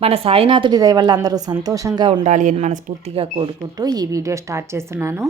మన సాయినాథుడి దయ వల్ల అందరూ సంతోషంగా ఉండాలి అని మనస్ఫూర్తిగా కోరుకుంటూ ఈ వీడియో స్టార్ట్ చేస్తున్నాను.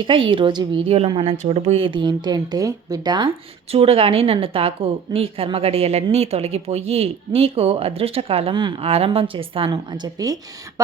ఇక ఈరోజు వీడియోలో మనం చూడబోయేది ఏంటి అంటే బిడ్డ చూడగానే నన్ను తాకు. నీ కర్మగడియలన్నీ తొలగిపోయి నీకు అదృష్టకాలం ఆరంభం చేస్తాను అని చెప్పి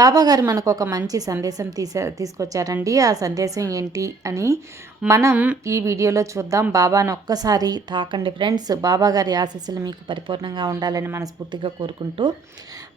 బాబాగారు మనకు ఒక మంచి సందేశం తీసా తీసుకొచ్చారండి. ఆ సందేశం ఏంటి అని మనం ఈ వీడియోలో చూద్దాం. బాబాను ఒక్కసారి తాకండి ఫ్రెండ్స్. బాబాగారి ఆశీస్సులు మీకు పరిపూర్ణంగా ఉండాలని మనస్ఫూర్తిగా కోరుకుంటూ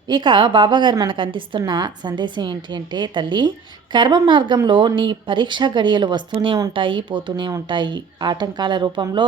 ఇక బాబాగారు మనకు అందిస్తున్న సందేశం ఏంటి అంటే తల్లి కర్మ మార్గంలో నీ పరీక్షా గడియలు వస్తూనే ఉంటాయి పోతూనే ఉంటాయి. ఆటంకాల రూపంలో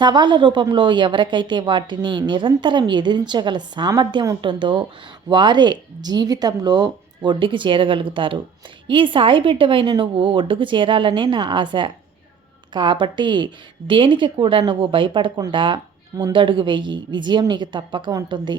సవాళ్ళ రూపంలో ఎవరికైతే వాటిని నిరంతరం ఎదిరించగల సామర్థ్యం ఉంటుందో వారే జీవితంలో ఒడ్డుకి చేరగలుగుతారు. ఈ సాయి బిడ్డవైన నువ్వు ఒడ్డుకు చేరాలనే నా ఆశ. కాబట్టి దేనికి కూడా నువ్వు భయపడకుండా ముందడుగు వెయ్యి విజయం నీకు తప్పక ఉంటుంది.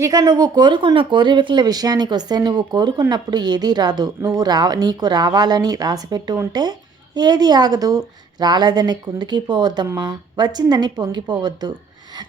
ఇక నువ్వు కోరుకున్న కోరికల విషయానికి వస్తే నువ్వు కోరుకున్నప్పుడు ఏదీ రాదు. నువ్వు రా నీకు రావాలని రాసిపెట్టి ఉంటే ఏది ఆగదు. రాలేదని కుందుకిపోవద్దమ్మా. వచ్చిందని పొంగిపోవద్దు.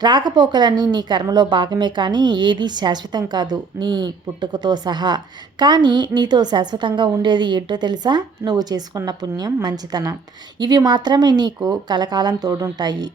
రాకపోకలని నీ కర్మలో భాగమే కానీ ఏది శాశ్వతం కాదు నీ పుట్టుకతో సహా. కానీ నీతో శాశ్వతంగా ఉండేది ఏంటో తెలుసా? నువ్వు చేసుకున్న పుణ్యం మంచితనం. ఇవి మాత్రమే నీకు కలకాలం తోడుంటాయి.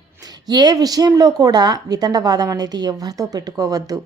ఏ విషయంలో కూడా వితండవాదం అనేది ఎవరితో పెట్టుకోవద్దు.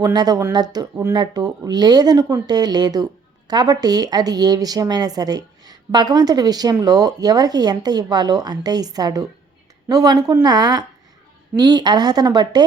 ఉన్నది ఉన్నట్టు ఉన్నట్టు లేదనుకుంటే లేదు. కాబట్టి అది ఏ విషయమైనా సరే భగవంతుడి విషయంలో ఎవరికి ఎంత ఇవ్వాలో అంతే ఇస్తాడు. నువ్వు అనుకున్న నీ అర్హతను బట్టే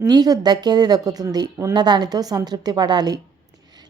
నీకు దక్కేది దక్కుతుంది. ఉన్నదానితో సంతృప్తి పడాలి.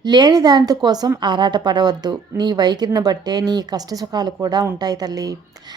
లేని దానితో కోసం ఆరాటపడవద్దు. నీ వైఖరిని బట్టే నీ కష్టసుఖాలు కూడా ఉంటాయి తల్లి.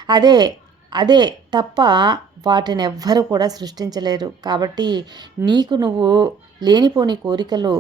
అదే అదే తప్ప వాటిని ఎవ్వరు కూడా సృష్టించలేరు. కాబట్టి నీకు నువ్వు లేనిపోని కోరికలు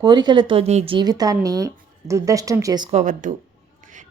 కోరికలతో నీ జీవితాన్ని దుర్దష్టం చేసుకోవద్దు.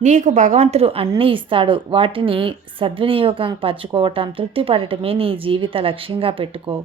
నీకు భగవంతుడు అన్నీ ఇస్తాడు. వాటిని సద్వినియోగం పరచుకోవటం తృప్తిపడటమే నీ జీవిత లక్ష్యంగా పెట్టుకో.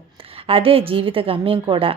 అదే జీవిత గమ్యం కూడా.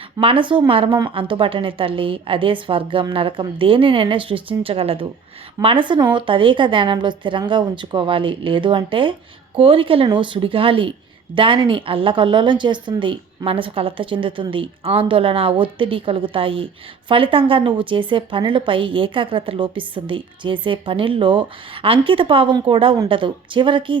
మనసు మర్మం అంతుబట్టని తల్లి అదే స్వర్గం నరకం దేనినైనా సృష్టించగలదు. మనసును తదేక ధ్యానంలో స్థిరంగా ఉంచుకోవాలి. లేదు అంటే కోరికలను సుడిగాలి. దానిని అల్లకల్లోలం చేస్తుంది. మనసు కలత చెందుతుంది. ఆందోళన ఒత్తిడి కలుగుతాయి. ఫలితంగా నువ్వు చేసే పనులపై ఏకాగ్రత లోపిస్తుంది. చేసే పనుల్లో అంకిత భావం కూడా ఉండదు. చివరికి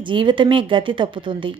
జీవితమే గతి తప్పుతుంది.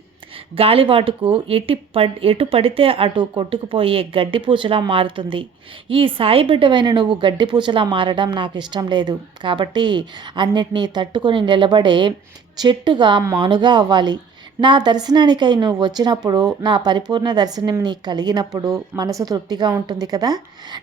గాలివాటుకు ఎట్టి పడ్ ఎటు పడితే అటు కొట్టుకుపోయే గడ్డిపూచలా మారుతుంది. ఈ సాయి బిడ్డవైన నువ్వు గడ్డిపూచలా మారడం నాకు ఇష్టం లేదు. కాబట్టి అన్నిటినీ తట్టుకొని నిలబడే చెట్టుగా మానుగా అవ్వాలి. నా దర్శనానికై నువ్వు వచ్చినప్పుడు నా పరిపూర్ణ దర్శనం నీకు కలిగినప్పుడు మనసు తృప్తిగా ఉంటుంది కదా?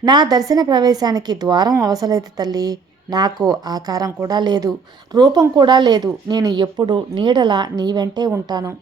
నా దర్శన ప్రవేశానికి ద్వారం అవసరలేదు తల్లి. నాకు ఆకారం కూడా లేదు. రూపం కూడా లేదు. నేను ఎప్పుడు నీడల నీ వెంటే ఉంటాను.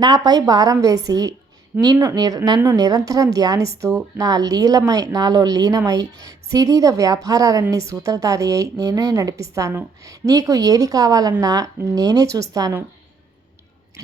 నాపై భారం వేసి నిన్ను నన్ను నిరంతరం ధ్యానిస్తూ నా లీలమై నాలో లీనమై శరీర వ్యాపారాలన్నీ సూత్రధారి అయి నేనే నడిపిస్తాను. నీకు ఏది కావాలన్నా నేనే చూస్తాను.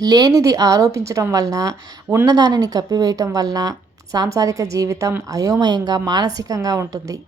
లేనిది ఆరోపించడం వలన ఉన్నదానిని కప్పివేయటం వలన సాంసారిక జీవితం అయోమయంగా మానసికంగా ఉంటుంది.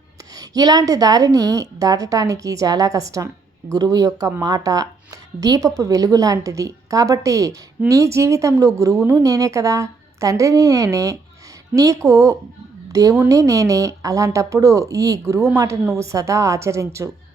ఇలాంటి దారిని దాటటానికి చాలా కష్టం. గురువు యొక్క మాట దీపపు వెలుగు లాంటిది. కాబట్టి నీ జీవితంలో గురువును నేనే కదా? తండ్రిని నేనే? నీకు దేవుణ్ణి నేనే? అలాంటప్పుడు ఈ గురువు మాటను నువ్వు సదా ఆచరించు.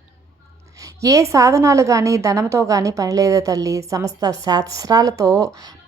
ఏ సాధనాలు కానీ ధనంతో కానీ పనిలేదు తల్లి. సమస్త శాస్త్రాలతో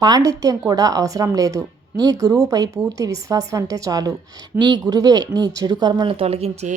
పాండిత్యం కూడా అవసరం లేదు. నీ గురువుపై పూర్తి విశ్వాసం అంటే చాలు. నీ గురువే నీ చెడు కర్మలను తొలగించే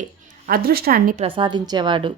అదృష్టాన్ని ప్రసాదించేవాడు.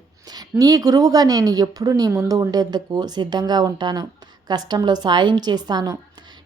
నీ గురువుగా నేను ఎప్పుడు నీ ముందు ఉండేందుకు సిద్ధంగా ఉంటాను. కష్టంలో సాయం చేస్తాను.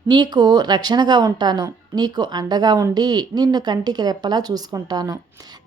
నీకు రక్షణగా ఉంటాను. నీకు అండగా ఉండి నిన్ను కంటికి రెప్పలా చూసుకుంటాను.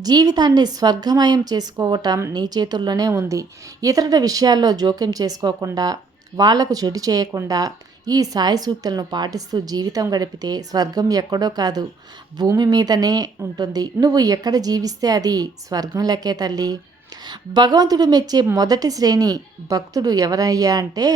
జీవితాన్ని స్వర్గమయం చేసుకోవటం నీ చేతుల్లోనే ఉంది. ఇతరుల విషయాల్లో జోక్యం చేసుకోకుండా వాళ్ళకు చెడు చేయకుండా ఈ సాయి సూక్తులను పాటిస్తూ జీవితం గడిపితే స్వర్గం ఎక్కడో కాదు భూమి మీదనే ఉంటుంది. నువ్వు ఎక్కడ జీవిస్తే అది స్వర్గం లెక్కే తల్లి. భగవంతుడు మెచ్చే మొదటి శ్రేణి భక్తుడు ఎవరయ్యా అంటే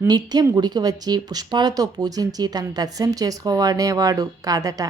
నిత్యం గుడికి వచ్చి పుష్పాలతో పూజించి తన దర్శనం చేసుకోవాడేవాడు కాదట.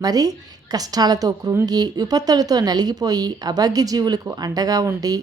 మరి కష్టాలతో కృంగి విపత్తులతో నలిగిపోయి అభాగ్య జీవులకు అండగా ఉండి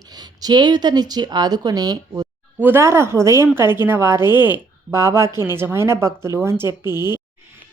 చేయుతనిచ్చి ఆదుకునే ఉదార హృదయం కలిగిన వారే బాబాకి నిజమైన భక్తులు అని చెప్పి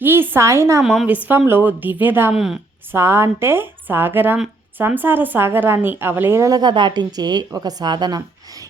ఈ సాయినామం విశ్వంలో దివ్యధామం. సా అంటే సాగరం సంసార సాగరాన్ని అవలేలలుగా దాటించే ఒక సాధనం.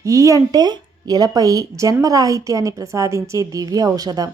ఈ అంటే ఇలపై జన్మరాహిత్యాన్ని ప్రసాదించే దివ్య ఔషధం.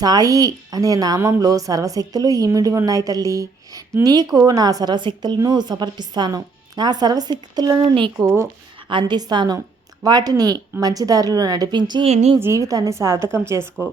సాయి అనే నామంలో సర్వశక్తులు ఇమిడి ఉన్నాయి తల్లి. నీకు నా సర్వశక్తులను సమర్పిస్తాను. నా సర్వశక్తులను నీకు అందిస్తాను. వాటిని మంచి దారిలో నడిపించి నీ జీవితాన్ని సార్థకం చేసుకో.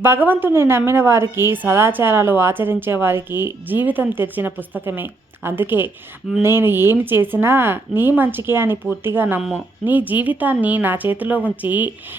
భగవంతుని నమ్మిన వారికి సదాచారాలు ఆచరించే వారికి జీవితం తెరిచిన పుస్తకమే. అందుకే నేను ఏమి చేసినా నీ మంచికే అని పూర్తిగా నమ్ము. నీ జీవితాన్ని నా చేతిలో ఉంచి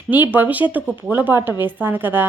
నీ భవిష్యత్తుకు పూలబాట వేస్తాను కదా.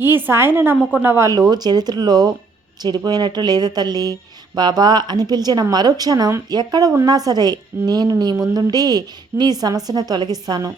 ఈ సాయిని నమ్ముకున్న వాళ్ళు చరిత్రలో చెడిపోయినట్టు లేదు తల్లి. బాబా అని పిలిచిన మరుక్షణం ఎక్కడ ఉన్నా సరే నేను నీ ముందుండి నీ సమస్యను తొలగిస్తాను.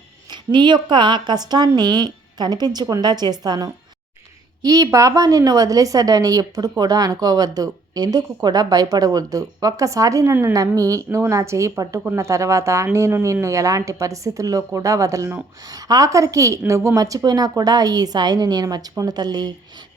నీ యొక్క కష్టాన్ని కనిపించకుండా చేస్తాను. ఈ బాబా నిన్ను వదిలేశాడని ఎప్పుడు కూడా అనుకోవద్దు. ఎందుకు కూడా భయపడవద్దు. ఒక్కసారి నన్ను నమ్మి నువ్వు నా చేయి పట్టుకున్న తర్వాత నేను నిన్ను ఎలాంటి పరిస్థితుల్లో కూడా వదలను. ఆఖరికి నువ్వు మర్చిపోయినా కూడా ఈ సాయిని నేను మర్చిపోను తల్లి.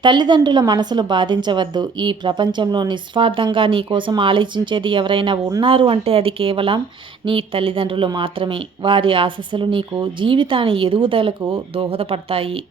తల్లిదండ్రుల మనసులు బాధించవద్దు. ఈ ప్రపంచంలో నిస్వార్థంగా నీకోసం ఆలోచించేది ఎవరైనా ఉన్నారు అంటే అది కేవలం నీ తల్లిదండ్రులు మాత్రమే. వారి ఆశస్సులు నీకు జీవితాన్ని ఎదుగుదలకు దోహదపడతాయి.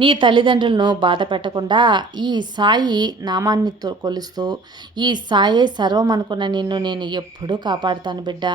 నీ తల్లిదండ్రులను బాధ పెట్టకుండా ఈ సాయి నామాన్ని కొలుస్తూ ఈ సాయే సర్వం అనుకున్న నిన్ను నేను ఎప్పుడూ కాపాడుతాను బిడ్డ.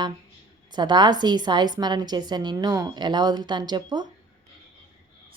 సదా శ్రీ సాయి స్మరణ చేసే నిన్ను ఎలా వదులుతాను చెప్పు?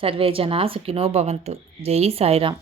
సర్వే జనా సుఖినో భవంతు. జై సాయిరామ్.